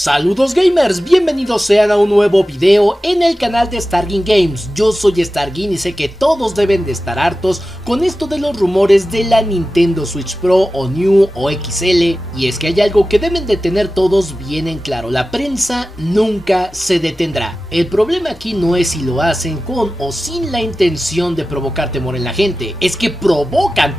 Saludos gamers, bienvenidos sean a un nuevo video en el canal de Stargin Games. Yo soy Stargin y sé que todos deben de estar hartos con esto de los rumores de la Nintendo Switch Pro o New o XL. Y es que hay algo que deben de tener todos bien en claro, la prensa nunca se detendrá. El problema aquí no es si lo hacen con o sin la intención de provocar temor en la gente, es que provocan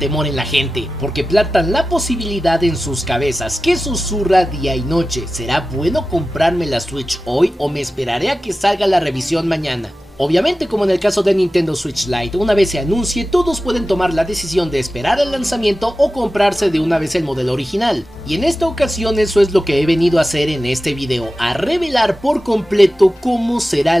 temor en la gente, porque plantan la posibilidad en sus cabezas que susurra día y noche. ¿Será bueno ¿Puedo comprarme la Switch hoy o me esperaré a que salga la revisión mañana? Obviamente como en el caso de Nintendo Switch Lite, una vez se anuncie todos pueden tomar la decisión de esperar el lanzamiento o comprarse de una vez el modelo original. Y en esta ocasión eso es lo que he venido a hacer en este video, a revelar por completo cómo será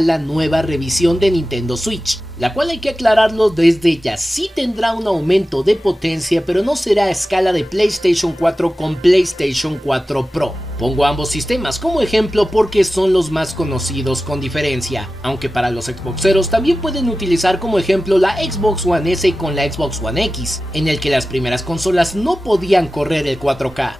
la nueva revisión de Nintendo Switch la cual hay que aclararlo desde ya, sí tendrá un aumento de potencia, pero no será a escala de PlayStation 4 con PlayStation 4 Pro. Pongo ambos sistemas como ejemplo porque son los más conocidos con diferencia, aunque para los Xboxeros también pueden utilizar como ejemplo la Xbox One S con la Xbox One X, en el que las primeras consolas no podían correr el 4K.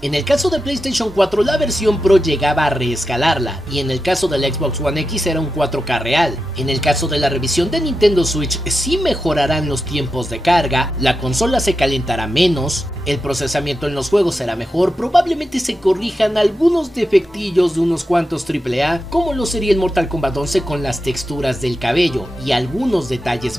En el caso de PlayStation 4 la versión Pro llegaba a reescalarla, y en el caso de la Xbox One X era un 4K real. En el caso de la revisión de Nintendo Switch sí mejorarán los tiempos de carga, la consola se calentará menos, el procesamiento en los juegos será mejor, probablemente se corrijan algunos defectillos de unos cuantos AAA, como lo sería el Mortal Kombat 11 con las texturas del cabello y algunos detalles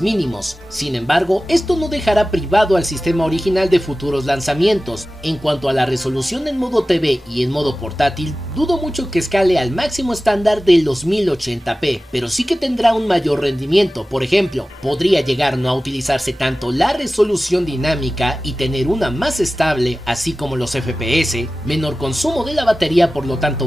mínimos. Sin embargo, esto no dejará privado al sistema original de futuros lanzamientos. En cuanto a la resolución en modo TV y en modo portátil, dudo mucho que escale al máximo estándar de los 1080p, pero sí que tendrá un mayor rendimiento. Por ejemplo, podría llegar no a utilizarse tanto la resolución dinámica y tener una más estable, así como los FPS, menor consumo de la batería, por lo tanto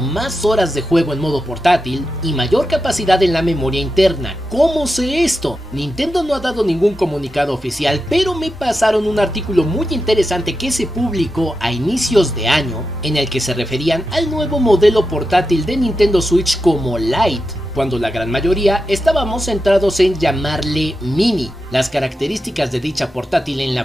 más horas de juego en modo portátil y mayor capacidad en la memoria interna. ¿Cómo sé esto? Nintendo no ha dado ningún comunicado oficial, pero me pasaron un artículo muy interesante que se publicó a inicios de año, en el que se referían al nuevo modelo portátil de Nintendo Switch como Lite cuando la gran mayoría estábamos centrados en llamarle Mini. Las características de dicha portátil en la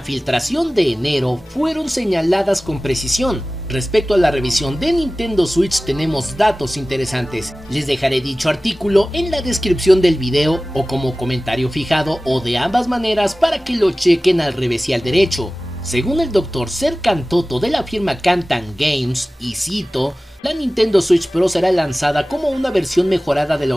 filtración de enero fueron señaladas con precisión. Respecto a la revisión de Nintendo Switch tenemos datos interesantes, les dejaré dicho artículo en la descripción del video o como comentario fijado o de ambas maneras para que lo chequen al revés y al derecho. Según el Dr. Serkan Toto de la firma Cantan Games, y cito, la Nintendo Switch Pro será lanzada como una versión mejorada de la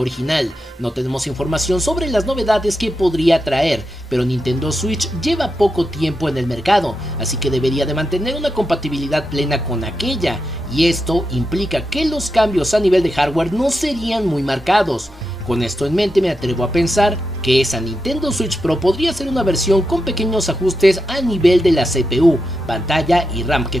original. No tenemos información sobre las novedades que podría traer, pero Nintendo Switch lleva poco tiempo en el mercado, así que debería de mantener una compatibilidad plena con aquella, y esto implica que los cambios a nivel de hardware no serían muy marcados. Con esto en mente me atrevo a pensar que esa Nintendo Switch Pro podría ser una versión con pequeños ajustes a nivel de la CPU, pantalla y RAM que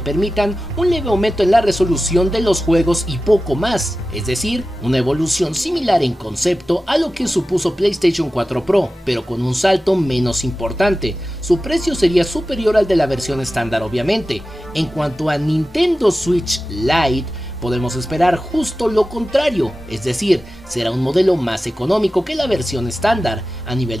permitan un leve aumento en la resolución de los juegos y poco más, es decir, una evolución similar en concepto a lo que supuso PlayStation 4 Pro, pero con un salto menos importante. Su precio sería superior al de la versión estándar obviamente. En cuanto a Nintendo Switch Lite, podemos esperar justo lo contrario, es decir, será un modelo más económico que la versión estándar. A nivel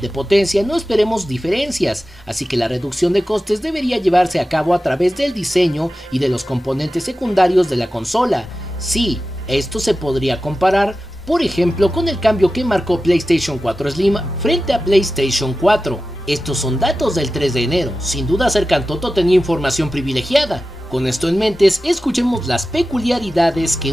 de potencia no esperemos diferencias, así que la reducción de costes debería llevarse a cabo a través del diseño y de los componentes secundarios de la consola. Sí, esto se podría comparar por ejemplo con el cambio que marcó PlayStation 4 Slim frente a PlayStation 4. Estos son datos del 3 de enero, sin duda Cercantoto tenía información privilegiada, con esto en mente, escuchemos las peculiaridades que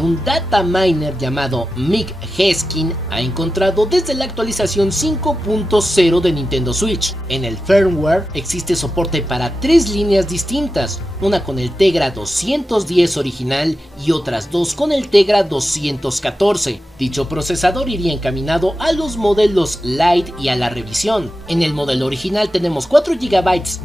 un data miner llamado Mick Heskin ha encontrado desde la actualización 5.0 de Nintendo Switch. En el firmware existe soporte para tres líneas distintas, una con el Tegra 210 original y otras dos con el Tegra 214. Dicho procesador iría encaminado a los modelos Lite y a la revisión. En el modelo original tenemos 4 GB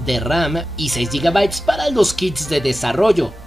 de RAM y 6 GB para los kits de desarrollo,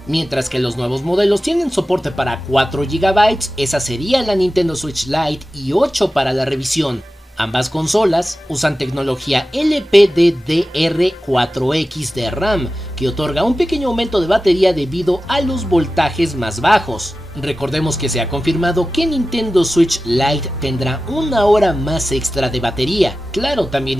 mientras que los nuevos modelos tienen soporte para 4 GB, esa sería la Nintendo Switch Lite y 8 para la revisión. Ambas consolas usan tecnología LPDDR4X de RAM, que otorga un pequeño aumento de batería debido a los voltajes más bajos. Recordemos que se ha confirmado que Nintendo Switch Lite tendrá una hora más extra de batería. Claro, también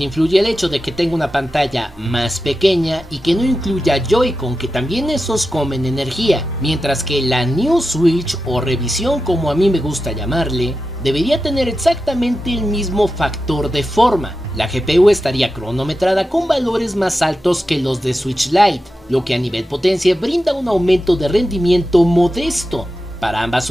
influye el hecho de que tenga una pantalla más pequeña y que no incluya Joy-Con que también esos comen energía, mientras que la New Switch o revisión como a mí me gusta llamarle, debería tener exactamente el mismo factor de forma. La GPU estaría cronometrada con valores más altos que los de Switch Lite, lo que a nivel potencia brinda un aumento de rendimiento modesto, para ambas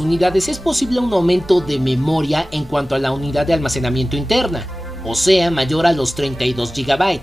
unidades es posible un aumento de memoria en cuanto a la unidad de almacenamiento interna, o sea, mayor a los 32 GB.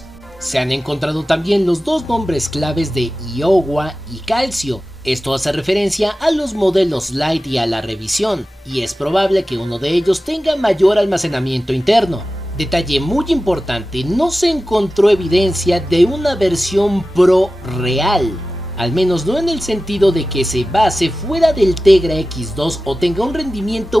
Se han encontrado también los dos nombres claves de Iowa y Calcio. Esto hace referencia a los modelos Lite y a la revisión, y es probable que uno de ellos tenga mayor almacenamiento interno. Detalle muy importante, no se encontró evidencia de una versión Pro real, al menos no en el sentido de que se base fuera del Tegra X2 o tenga un rendimiento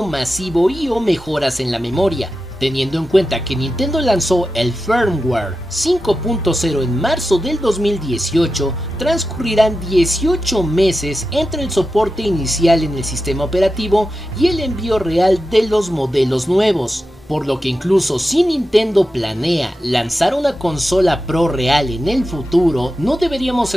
masivo y o mejoras en la memoria. Teniendo en cuenta que Nintendo lanzó el firmware 5.0 en marzo del 2018, transcurrirán 18 meses entre el soporte inicial en el sistema operativo y el envío real de los modelos nuevos por lo que incluso si Nintendo planea lanzar una consola Pro real en el futuro, no deberíamos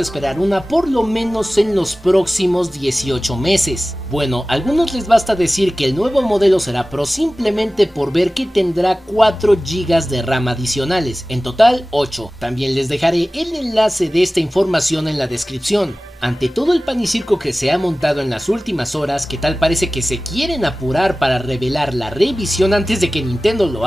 esperar una por lo menos en los próximos 18 meses. Bueno, a algunos les basta decir que el nuevo modelo será Pro simplemente por ver que tendrá 4 GB de RAM adicionales, en total 8. También les dejaré el enlace de esta información en la descripción. Ante todo el pan y circo que se ha montado en las últimas horas, que tal parece que se quieren apurar para revelar la revisión antes de que Nintendo lo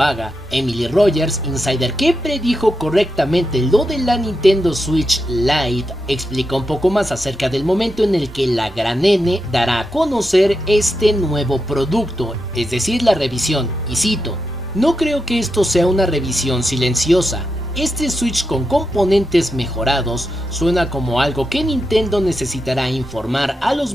haga, Emily Rogers, insider que predijo correctamente lo de la Nintendo Switch Lite, explica un poco más acerca del momento en el que la gran N dará a conocer este nuevo producto, es decir, la revisión, y cito, no creo que esto sea una revisión silenciosa, este Switch con componentes mejorados suena como algo que Nintendo necesitará informar a los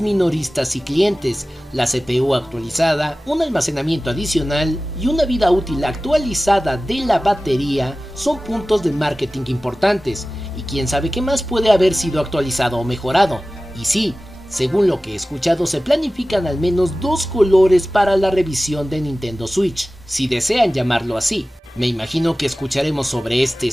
minoristas y clientes, la CPU actualizada, un almacenamiento adicional y una vida útil actualizada de la batería son puntos de marketing importantes, y quién sabe qué más puede haber sido actualizado o mejorado. Y sí, según lo que he escuchado, se planifican al menos dos colores para la revisión de Nintendo Switch, si desean llamarlo así. Me imagino que escucharemos sobre este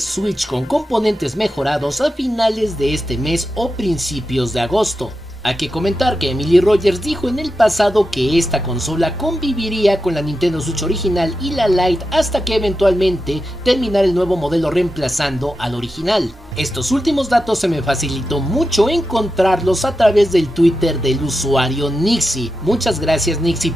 Switch con componentes mejorados a finales de este mes o principios de agosto. Hay que comentar que Emily Rogers dijo en el pasado que esta consola conviviría con la Nintendo Switch original y la Lite hasta que eventualmente terminara el nuevo modelo reemplazando al original. Estos últimos datos se me facilitó mucho encontrarlos a través del Twitter del usuario Nixie. Muchas gracias Nixie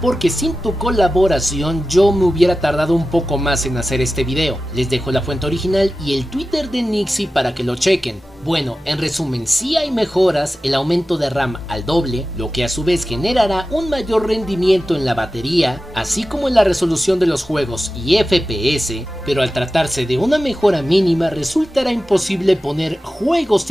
porque sin tu colaboración yo me hubiera tardado un poco más en hacer este video. Les dejo la fuente original y el Twitter de Nixie para que lo chequen. Bueno, en resumen, si hay mejoras, el aumento de RAM al doble, lo que a su vez generará un mayor rendimiento en la batería, así como en la resolución de los juegos y FPS, pero al tratarse de una mejora mínima resultará imposible poner juegos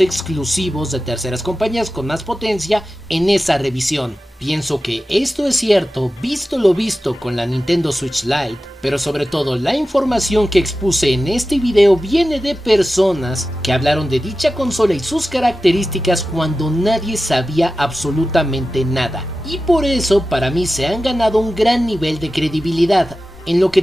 exclusivos de terceras compañías con más potencia en esa revisión. Pienso que esto es cierto visto lo visto con la Nintendo Switch Lite, pero sobre todo la información que expuse en este video viene de personas que hablaron de dicha consola y sus características cuando nadie sabía absolutamente nada. Y por eso para mí se han ganado un gran nivel de credibilidad, en lo que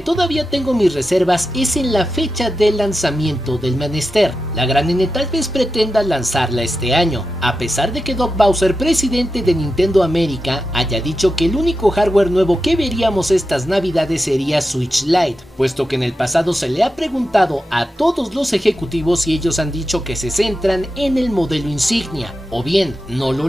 todavía tengo mis reservas es en la fecha de lanzamiento del menester. La gran N tal vez pretenda lanzarla este año, a pesar de que Doc Bowser, presidente de Nintendo América, haya dicho que el único hardware nuevo que veríamos estas navidades sería Switch Lite, puesto que en el pasado se le ha preguntado a todos los ejecutivos y ellos han dicho que se centran en el modelo insignia, o bien no lo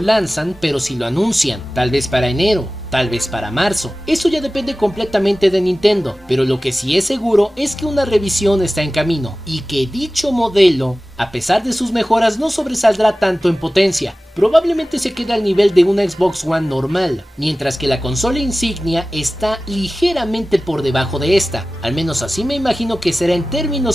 lanzan pero si lo anuncian, tal vez para enero, tal vez para marzo. Eso ya depende completamente de Nintendo, pero lo que sí es seguro es que una revisión está en camino y que dicho modelo a pesar de sus mejoras no sobresaldrá tanto en potencia, probablemente se quede al nivel de una Xbox One normal, mientras que la consola insignia está ligeramente por debajo de esta, al menos así me imagino que será en términos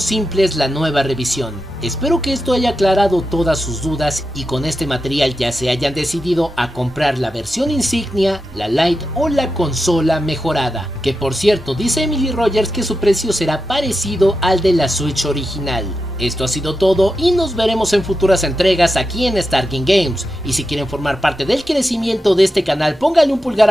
simples la nueva revisión. Espero que esto haya aclarado todas sus dudas y con este material ya se hayan decidido a comprar la versión insignia, la Lite o la consola mejorada, que por cierto dice Emily Rogers que su precio será parecido al de la Switch original. Esto ha sido todo y nos veremos en futuras entregas aquí en Stargame Games. Y si quieren formar parte del crecimiento de este canal, pónganle un pulgar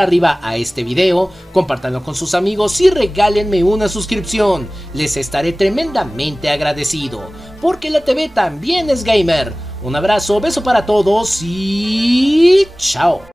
arriba a este video, compártanlo con sus amigos y regálenme una suscripción. Les estaré tremendamente agradecido, porque la TV también es gamer. Un abrazo, beso para todos y chao.